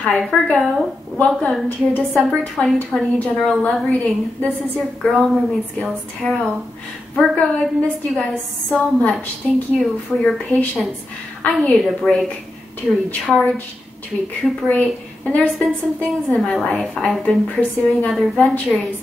Hi Virgo, welcome to your December 2020 general love reading. This is your girl Mermaid Scales Tarot. Virgo, I've missed you guys so much. Thank you for your patience. I needed a break to recharge, to recuperate, and there's been some things in my life. I've been pursuing other ventures.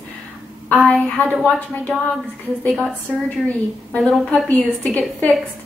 I had to watch my dogs because they got surgery, my little puppies, to get fixed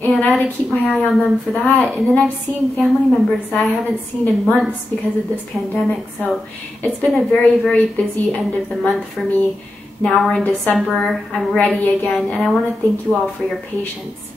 and I had to keep my eye on them for that. And then I've seen family members that I haven't seen in months because of this pandemic. So it's been a very, very busy end of the month for me. Now we're in December, I'm ready again, and I want to thank you all for your patience.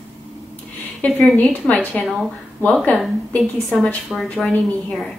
If you're new to my channel, welcome. Thank you so much for joining me here.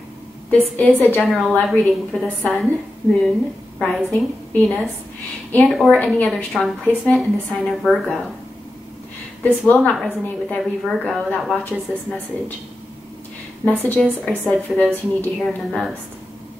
This is a general love reading for the sun, moon, rising, Venus, and or any other strong placement in the sign of Virgo. This will not resonate with every Virgo that watches this message. Messages are said for those who need to hear them the most.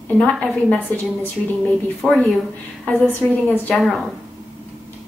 And not every message in this reading may be for you, as this reading is general.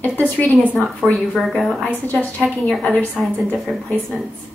If this reading is not for you, Virgo, I suggest checking your other signs in different placements.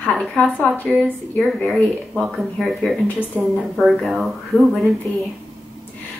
Hi, Cross Watchers. You're very welcome here if you're interested in Virgo. Who wouldn't be?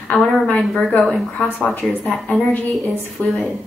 I want to remind Virgo and Cross Watchers that energy is fluid.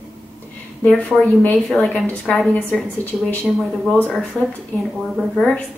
Therefore, you may feel like I'm describing a certain situation where the roles are flipped and or reversed,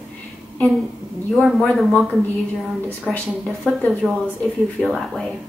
and you are more than welcome to use your own discretion to flip those roles if you feel that way.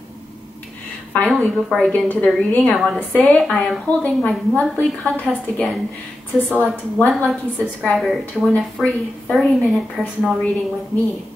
Finally, before I get into the reading, I want to say I am holding my monthly contest again to select one lucky subscriber to win a free 30-minute personal reading with me.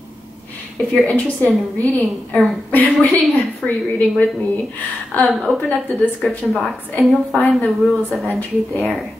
If you're interested in reading or winning a free reading with me, um, open up the description box and you'll find the rules of entry there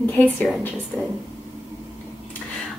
in case you're interested.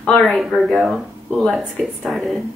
All right, Virgo, let's get started.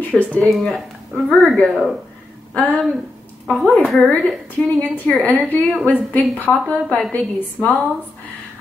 Interesting. Virgo. Um, all I heard tuning into your energy was Big Poppa by Biggie Smalls.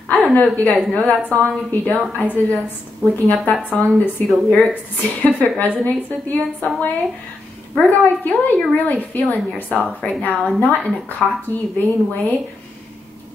I don't know if you guys know that song. If you don't, I suggest looking up that song to see the lyrics to see if it resonates with you in some way. Virgo, I feel that you're really feeling yourself right now and not in a cocky, vain way.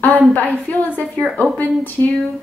Um, but I feel as if you're open to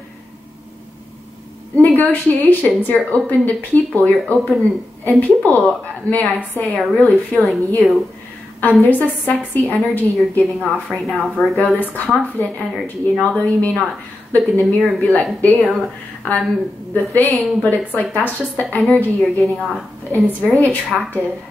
negotiations. You're open to people. You're open and people, may I say, are really feeling you. Um, there's a sexy energy you're giving off right now, Virgo, this confident energy. And although you may not look in the mirror and be like, damn, I'm the thing, but it's like that's just the energy you're getting off. And it's very attractive.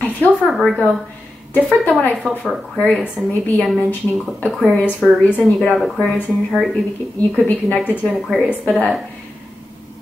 I feel for Virgo different than what I felt for Aquarius. And maybe I'm mentioning Aquarius for a reason. You could have Aquarius in your chart, you, you could be connected to an Aquarius. But uh,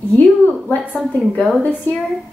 you let something go this year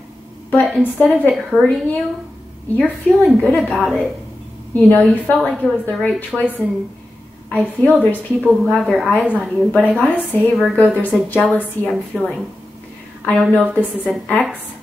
but instead of it hurting you, you're feeling good about it. You know, you felt like it was the right choice and I feel there's people who have their eyes on you, but I gotta say, Virgo, there's a jealousy I'm feeling. I don't know if this is an ex,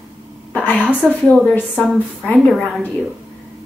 but I also feel there's some friend around you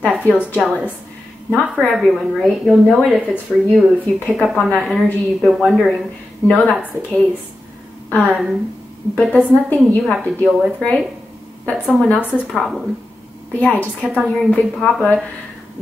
that feels jealous. Not for everyone, right? You'll know it if it's for you. If you pick up on that energy you've been wondering, know that's the case. Um, but that's nothing you have to deal with, right? That's someone else's problem. But yeah, I just kept on hearing Big Poppa.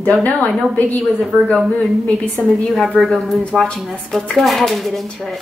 Don't know, I know Biggie was a Virgo moon. Maybe some of you have Virgo moons watching this, but let's go ahead and get into it.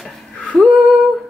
Whoo!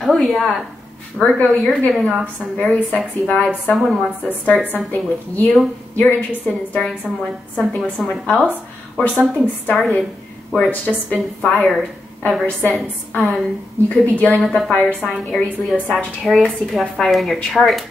Oh yeah, Virgo, you're giving off some very sexy vibes. Someone wants to start something with you. You're interested in starting someone something with someone else, or something started where it's just been fired ever since. Um, you could be dealing with a fire sign, Aries, Leo, Sagittarius. You could have fire in your chart.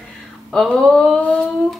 Oh,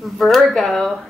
Virgo.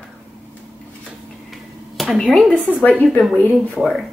I'm hearing this is what you've been waiting for.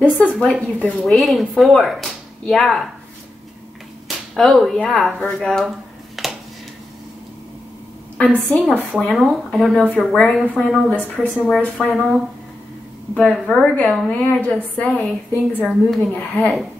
This is what you've been waiting for. Yeah. Oh, yeah, Virgo. I'm seeing a flannel. I don't know if you're wearing a flannel. This person wears flannel. But Virgo, may I just say, things are moving ahead.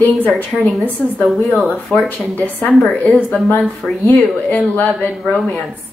Things are turning. This is the Wheel of Fortune. December is the month for you in love and romance.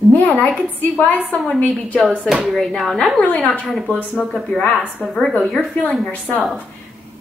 Man, I could see why someone may be jealous of you right now. And I'm really not trying to blow smoke up your ass, but Virgo, you're feeling yourself.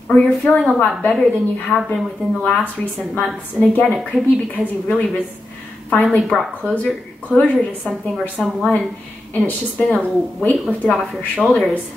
Or you're feeling a lot better than you have been within the last recent months. And again, it could be because you really was finally brought closure closure to something or someone and it's just been a weight lifted off your shoulders.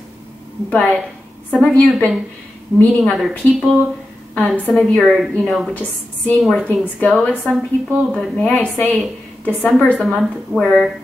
But some of you have been meeting other people. Um, some of you are, you know, just seeing where things go with some people. But may I say, December is the month where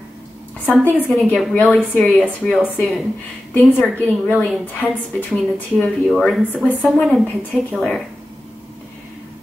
something is going to get really serious real soon. Things are getting really intense between the two of you or with someone in particular.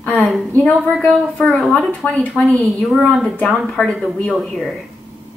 Um, you know, Virgo, for a lot of 2020, you were on the down part of the wheel here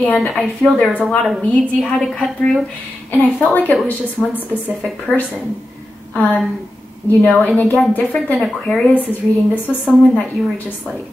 and I feel there was a lot of weeds you had to cut through, and I felt like it was just one specific person. Um, you know, and again, different than Aquarius is reading, this was someone that you were just like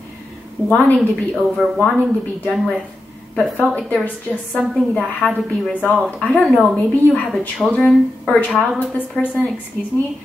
wanting to be over, wanting to be done with, but felt like there was just something that had to be resolved. I don't know, maybe you have a children or a child with this person, excuse me,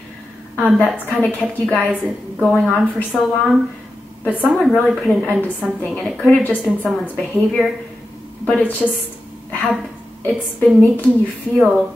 um, that's kind of kept you guys going on for so long, but someone really put an end to something, and it could have just been someone's behavior, but it's just have it's been making you feel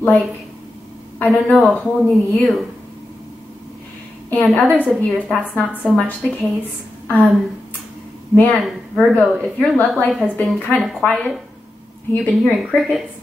like I don't know a whole new you. And others of you, if that's not so much the case, um, man, Virgo, if your love life has been kind of quiet, you've been hearing crickets,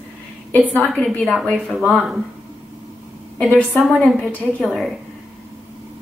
it's not going to be that way for long. And there's someone in particular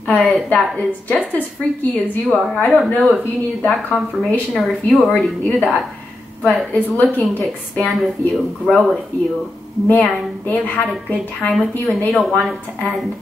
uh, that is just as freaky as you are. I don't know if you needed that confirmation or if you already knew that but is looking to expand with you, grow with you, man, they've had a good time with you and they don't want it to end.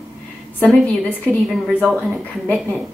Some of you, this could even result in a commitment.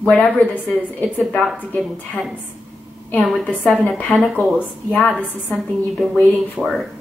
Whatever this is, it's about to get intense. And with the Seven of Pentacles, yeah, this is something you've been waiting for.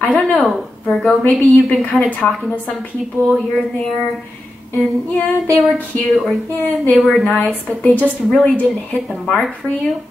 I don't know, Virgo, maybe you've been kind of talking to some people here and there, and yeah, they were cute, or yeah, they were nice, but they just really didn't hit the mark for you.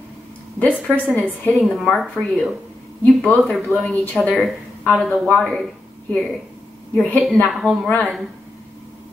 This person is hitting the mark for you. You both are blowing each other out of the water here. You're hitting that home run.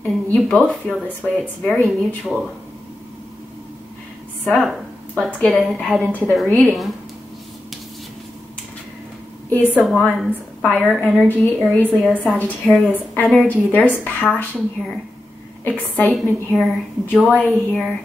And you both feel this way. It's very mutual. So, let's get ahead into the reading. Ace of Wands, fire energy, Aries, Leo, Sagittarius energy. There's passion here, excitement here, joy here.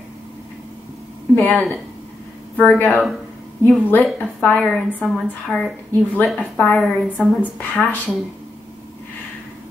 Man, Virgo, You've lit a fire in someone's heart. You've lit a fire in someone's passion.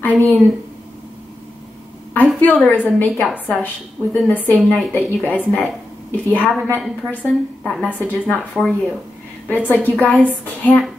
I mean, I feel there was a makeout sesh within the same night that you guys met. If you haven't met in person, that message is not for you. But it's like you guys can't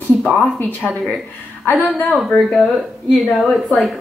keep off each other. I don't know, Virgo. You know, it's like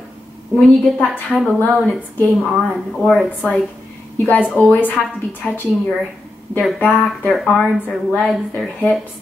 when you get that time alone, it's game on. Or it's like you guys always have to be touching your their back, their arms, their legs, their hips.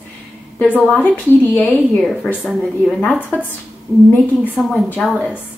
There's a lot of PDA here for some of you, and that's what's making someone jealous.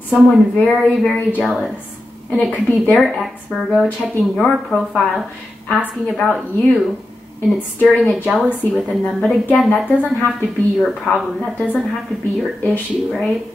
Someone very, very jealous. And it could be their ex Virgo checking your profile, asking about you, and it's stirring a jealousy within them. But again, that doesn't have to be your problem. That doesn't have to be your issue, right?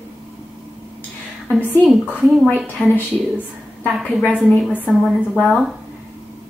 I'm seeing clean white tennis shoes. That could resonate with someone as well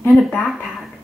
and a backpack.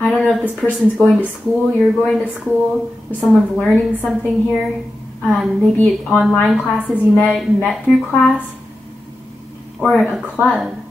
I don't know if this person's going to school, you're going to school, or someone's learning something here. Um, maybe online classes you met, met through class, or a club.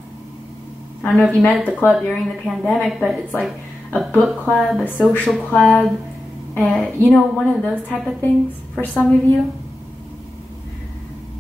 I don't know if you met at the club during the pandemic, but it's like a book club, a social club, uh, you know, one of those type of things for some of you.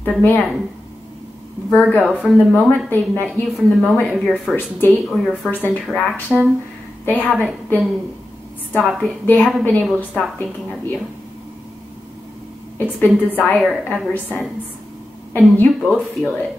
But man, Virgo, from the moment they've met you, from the moment of your first date or your first interaction, they haven't been stopping, they haven't been able to stop thinking of you. It's been desire ever since. And you both feel it.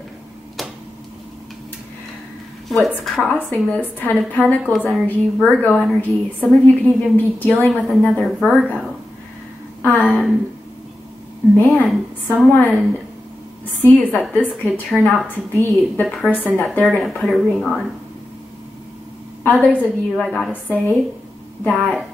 What's crossing this Ten of Pentacles energy, Virgo energy, some of you could even be dealing with another Virgo. Um, man, someone sees that this could turn out to be the person that they're going to put a ring on. Others of you, I gotta say, that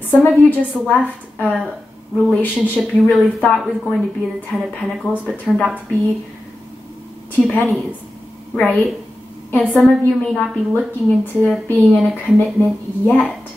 some of you just left a relationship you really thought was going to be the Ten of Pentacles, but turned out to be two pennies, right? And some of you may not be looking into being in a commitment yet.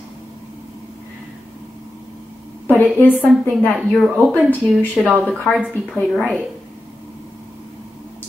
But it is something that you're open to should all the cards be played right.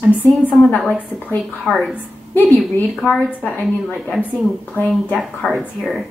I'm seeing someone that likes to play cards. Maybe read cards, but I mean like I'm seeing playing deck cards here.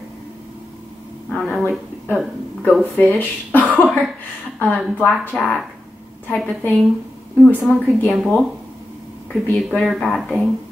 I don't know, like uh, Go Fish or um, Blackjack type of thing. Ooh, someone could gamble. Could be a good or bad thing.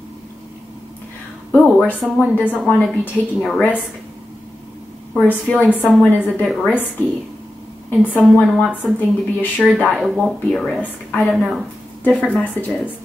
Ooh, or someone doesn't want to be taking a risk or is feeling someone is a bit risky and someone wants something to be assured that it won't be a risk. I don't know. Different messages.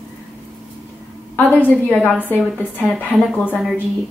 Others of you, I gotta say, with this Ten of Pentacles energy,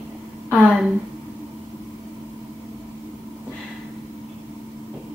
um,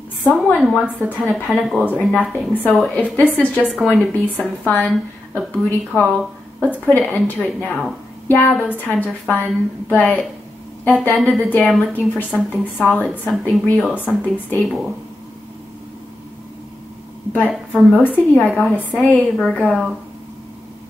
someone wants the Ten of Pentacles or nothing. So if this is just going to be some fun, a booty call, let's put an end to it now. Yeah, those times are fun, but at the end of the day, I'm looking for something solid, something real, something stable. But for most of you, I gotta say, Virgo,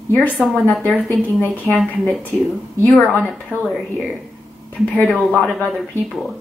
you're someone that they're thinking they can commit to. You are on a pillar here compared to a lot of other people.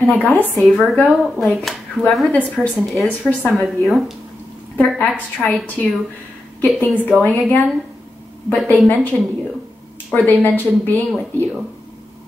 And I gotta say, Virgo, like whoever this person is for some of you, their ex tried to get things going again, but they mentioned you or they mentioned being with you.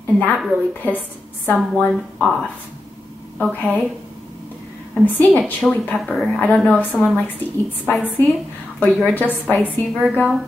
And that really pissed someone off. Okay? I'm seeing a chili pepper. I don't know if someone likes to eat spicy or you're just spicy, Virgo.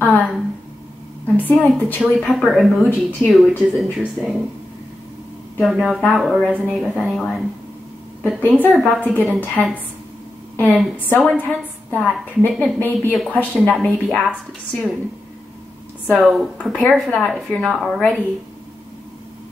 Um, I'm seeing like the chili pepper emoji too, which is interesting. Don't know if that will resonate with anyone. But things are about to get intense. And so intense that commitment may be a question that may be asked soon. So prepare for that if you're not already.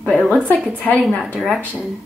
But it looks like it's heading that direction.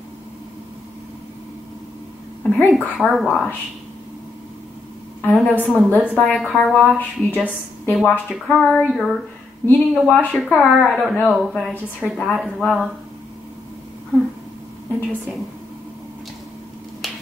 I'm hearing car wash. I don't know if someone lives by a car wash. You just, they washed your car, you're needing to wash your car. I don't know, but I just heard that as well. Huh. Interesting.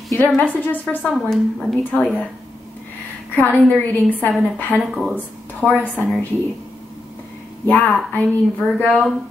These are messages for someone, let me tell you. Crowning the reading, Seven of Pentacles, Taurus energy. Yeah, I mean, Virgo,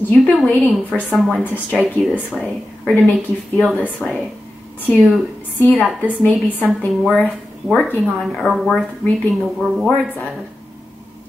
you've been waiting for someone to strike you this way or to make you feel this way, to see that this may be something worth working on or worth reaping the rewards of.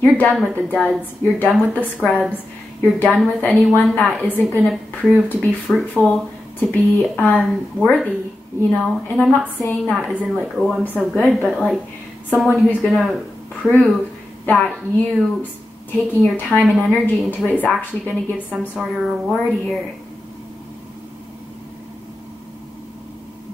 You're done with the duds, you're done with the scrubs, you're done with anyone that isn't going to prove to be fruitful, to be um, worthy, you know. And I'm not saying that as in like, oh, I'm so good, but like someone who's going to prove that you taking your time and energy into it is actually going to give some sort of reward here.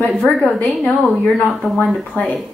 But Virgo, they know you're not the one to play.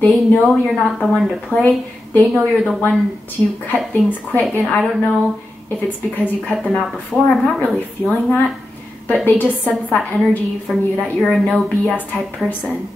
They know you're not the one to play. They know you're the one to cut things quick. And I don't know if it's because you cut them out before. I'm not really feeling that. But they just sense that energy from you that you're a no BS type person.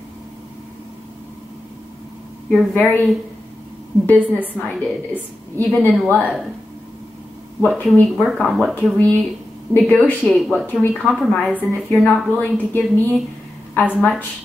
You're very business minded, is even in love. What can we work on? What can we negotiate? What can we compromise? And if you're not willing to give me as much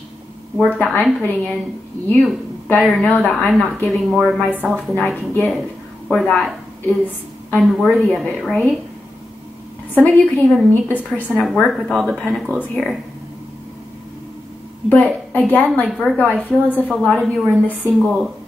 work that I'm putting in, you better know that I'm not giving more of myself than I can give, or that is unworthy of it, right? Some of you could even meet this person at work with all the pentacles here. But again, like Virgo, I feel as if a lot of you were in this single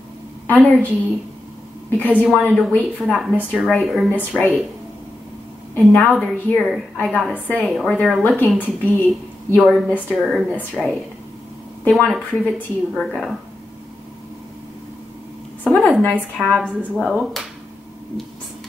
energy because you wanted to wait for that Mr. Right or Miss Right. And now they're here, I gotta say, or they're looking to be your Mr. or Miss Right. They want to prove it to you, Virgo. Someone has nice calves as well.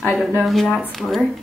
I don't know who that's for.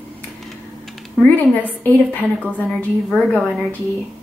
Rooting this Eight of Pentacles energy, Virgo energy.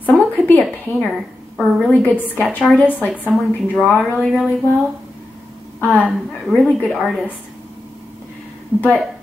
Someone could be a painter or a really good sketch artist, like someone can draw really, really well. Um, really good artist. But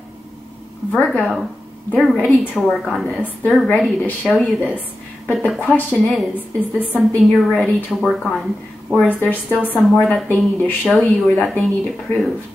Virgo, they're ready to work on this. They're ready to show you this. But the question is, is this something you're ready to work on? Or is there still some more that they need to show you or that they need to prove?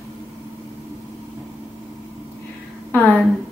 Um,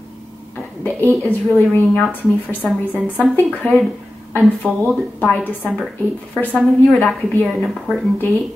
the eight is really ringing out to me for some reason. Something could unfold by December 8th for some of you, or that could be an important date.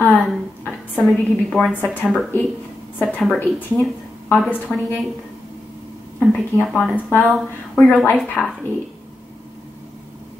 Um, some of you could be born September 8th, September 18th, August 28th. I'm picking up on as well, or your life path 8.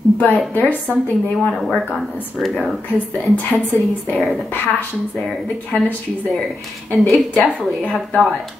But there's something they want to work on this, Virgo, because the intensity's there, the passion's there, the chemistry's there, and they definitely have thought,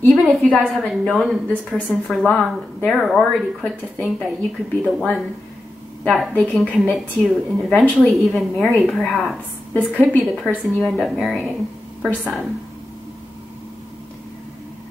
even if you guys haven't known this person for long, they're already quick to think that you could be the one that they can commit to and eventually even marry, perhaps. This could be the person you end up marrying for some.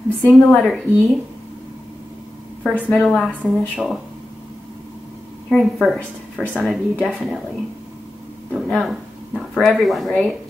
I'm seeing the letter E, first, middle, last initial. Hearing first for some of you, definitely. Don't know. Not for everyone, right?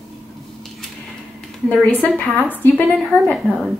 In the recent past, you've been in hermit mode.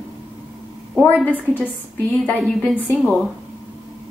Or this could just be that you've been single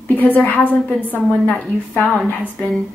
because there hasn't been someone that you found has been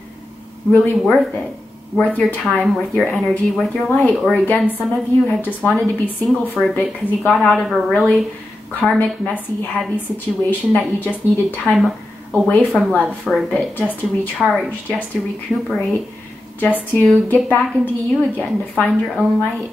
really worth it, worth your time, worth your energy, worth your light. Or again, some of you have just wanted to be single for a bit because you got out of a really karmic, messy, heavy situation that you just needed time away from love for a bit just to recharge, just to recuperate, just to get back into you again, to find your own light.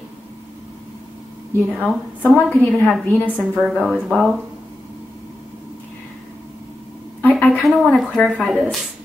You know, someone could even have Venus in Virgo as well. I, I kind of want to clarify this.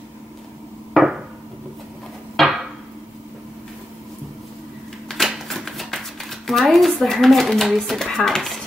Why is the Hermit in the recent past?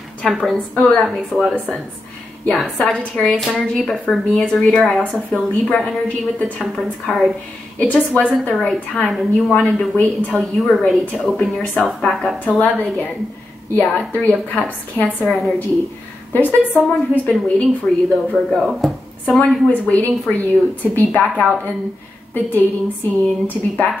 Temperance. Oh, that makes a lot of sense yeah, Sagittarius energy, but for me as a reader, I also feel Libra energy with the Temperance card. It just wasn't the right time, and you wanted to wait until you were ready to open yourself back up to love again. Yeah, Three of Cups, Cancer energy. There's been someone who's been waiting for you, though, Virgo. Someone who is waiting for you to be back out in the dating scene, to be back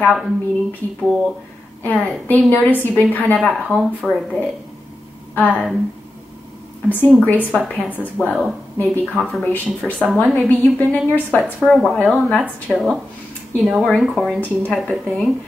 out and meeting people. And they've noticed you've been kind of at home for a bit. Um, I'm seeing gray sweatpants as well. Maybe confirmation for someone. Maybe you've been in your sweats for a while and that's chill. You know, we're in quarantine type of thing.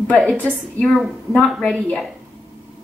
But it just, you're not ready yet.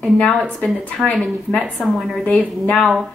And now it's been the time and you've met someone or they've now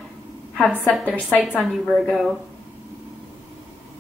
have set their sights on you, Virgo,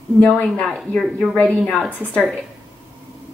knowing that you're, you're ready now to start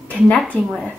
connecting with.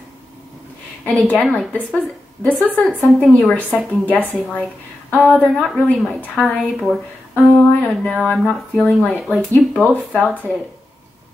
And again, like this was, this wasn't something you were second guessing, like, oh, they're not really my type, or oh, I don't know, I'm not feeling like, like you both felt it.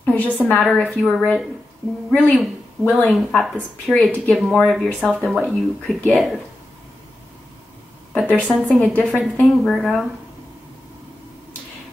It was just a matter if you were re really willing at this period to give more of yourself than what you could give. But they're sensing a different thing, Virgo.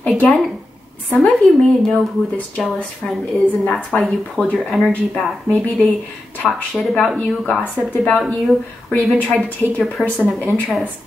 Again, some of you may know who this jealous friend is, and that's why you pulled your energy back. Maybe they talked shit about you, gossiped about you, or even tried to take your person of interest.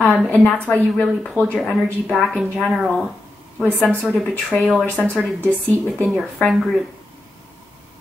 Um, and that's why you really pulled your energy back in general with some sort of betrayal or some sort of deceit within your friend group.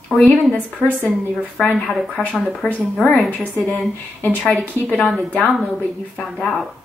Or even this person, your friend, had a crush on the person you're interested in and tried to keep it on the down low, but you found out.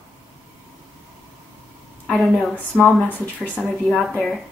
I don't know, small message for some of you out there.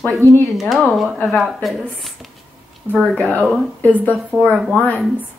What you need to know about this, Virgo, is the Four of Wands.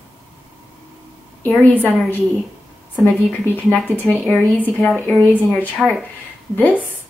Aries energy. Some of you could be connected to an Aries. You could have Aries in your chart. This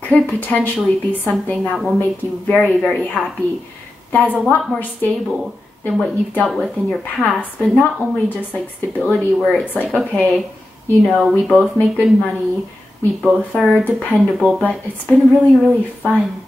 could potentially be something that will make you very, very happy. That is a lot more stable than what you've dealt with in your past, but not only just like stability where it's like, okay, you know, we both make good money, we both are dependable, but it's been really, really fun.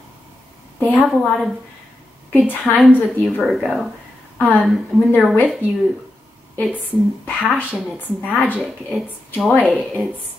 They have a lot of good times with you, Virgo. Um, when they're with you, it's passion, it's magic, it's joy, it's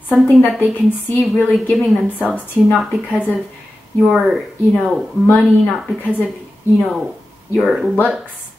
something that they can see really giving themselves to, not because of your, you know, money, not because of, you know, your looks,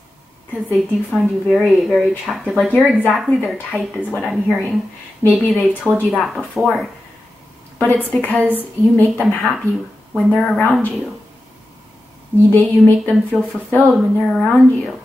because they do find you very, very attractive. Like you're exactly their type, is what I'm hearing. Maybe they've told you that before, but it's because you make them happy when they're around you. You, they, you make them feel fulfilled when they're around you.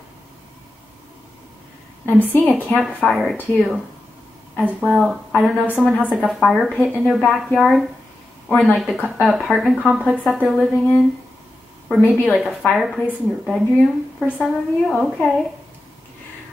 I'm seeing a campfire too, as well. I don't know if someone has like a fire pit in their backyard or in like the apartment complex that they're living in. Or maybe like a fireplace in your bedroom for some of you. Okay.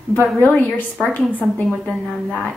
But really, you're sparking something within them that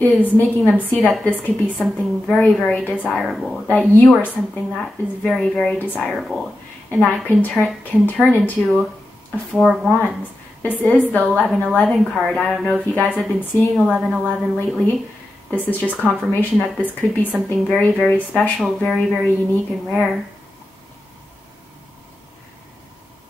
is making them see that this could be something very, very desirable, that you are something that is very, very desirable, and that can turn can turn into a four of wands. This is the 1111 card. I don't know if you guys have been seeing 1111 lately. This is just confirmation that this could be something very, very special, very, very unique and rare.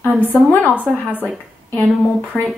Um, someone also has like animal print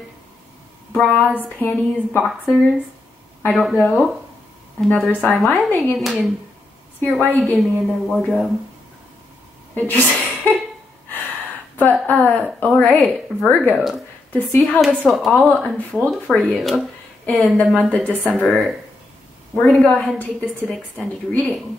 bras, panties, boxers. I don't know. Another sign. Why are they getting me in? Spirit, why are you getting me in their wardrobe? Interesting. but, uh, alright, Virgo. To see how this will all unfold for you in the month of December, we're going to go ahead and take this to the extended reading.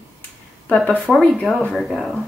But before we go, Virgo,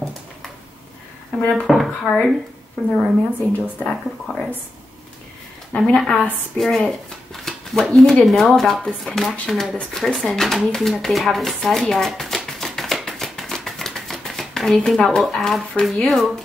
I'm going to pull a card from the Romance Angels deck, of course. And I'm going to ask Spirit what you need to know about this connection or this person, anything that they haven't said yet, anything that will add for you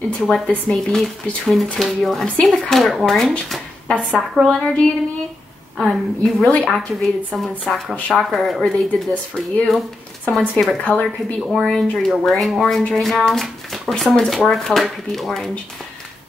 into what this may be between the two of you. I'm seeing the color orange. That's sacral energy to me. Um, you really activated someone's sacral chakra or they did this for you. Someone's favorite color could be orange or you're wearing orange right now. Or someone's aura color could be orange.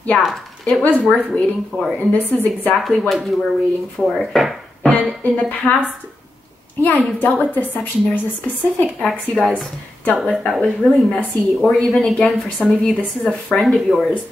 Yeah, it was worth waiting for. And this is exactly what you were waiting for. And in the past, yeah, you've dealt with deception. There's a specific ex you guys dealt with that was really messy. Or even again, for some of you, this is a friend of yours.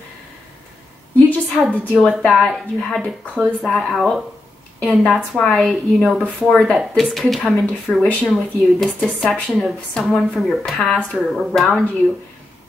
You just had to deal with that. You had to close that out. And that's why, you know, before that this could come into fruition with you, this deception of someone from your past or around you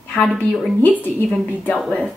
had to be or needs to even be dealt with.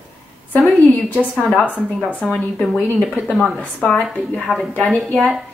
Some of you, you've just found out something about someone, you've been waiting to put them on the spot, but you haven't done it yet.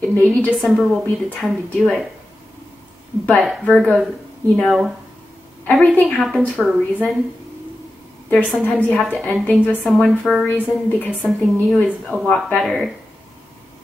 It, maybe December will be the time to do it. But Virgo, you know, everything happens for a reason. There's sometimes you have to end things with someone for a reason because something new is a lot better.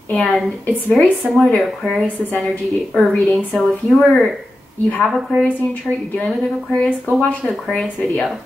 And it's very similar to Aquarius's energy or reading. So if you were you have Aquarius in your chart, you're dealing with an Aquarius, go watch the Aquarius video.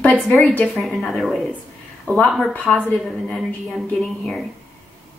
But it's very different in other ways. A lot more positive of an energy I'm getting here.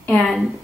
And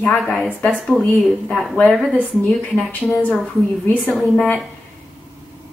yeah, guys, best believe that whatever this new connection is or who you recently met,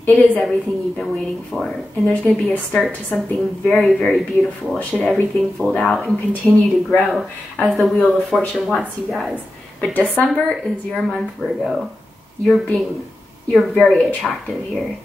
it is everything you've been waiting for. And there's going to be a start to something very, very beautiful should everything fold out and continue to grow as the Wheel of Fortune wants you guys. But December is your month, Virgo. You're being, you're very attractive here.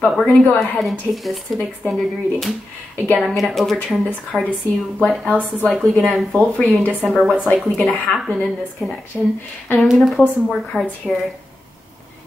But we're going to go ahead and take this to the extended reading. Again, I'm going to overturn this card to see what else is likely going to unfold for you in December, what's likely going to happen in this connection. And I'm going to pull some more cards here.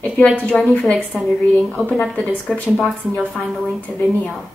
If you'd like to join me for the extended reading, open up the description box and you'll find the link to Vimeo,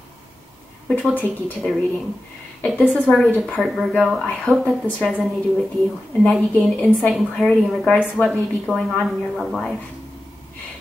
which will take you to the reading. If this is where we depart, Virgo, I hope that this resonated with you and that you gained insight and clarity in regards to what may be going on in your love life.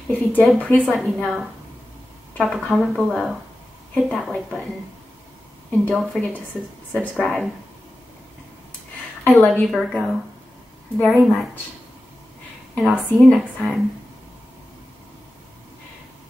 If you did, please let me know drop a comment below, hit that like button, and don't forget to su subscribe. I love you, Virgo, very much, and I'll see you next time.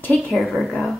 Take care, Virgo.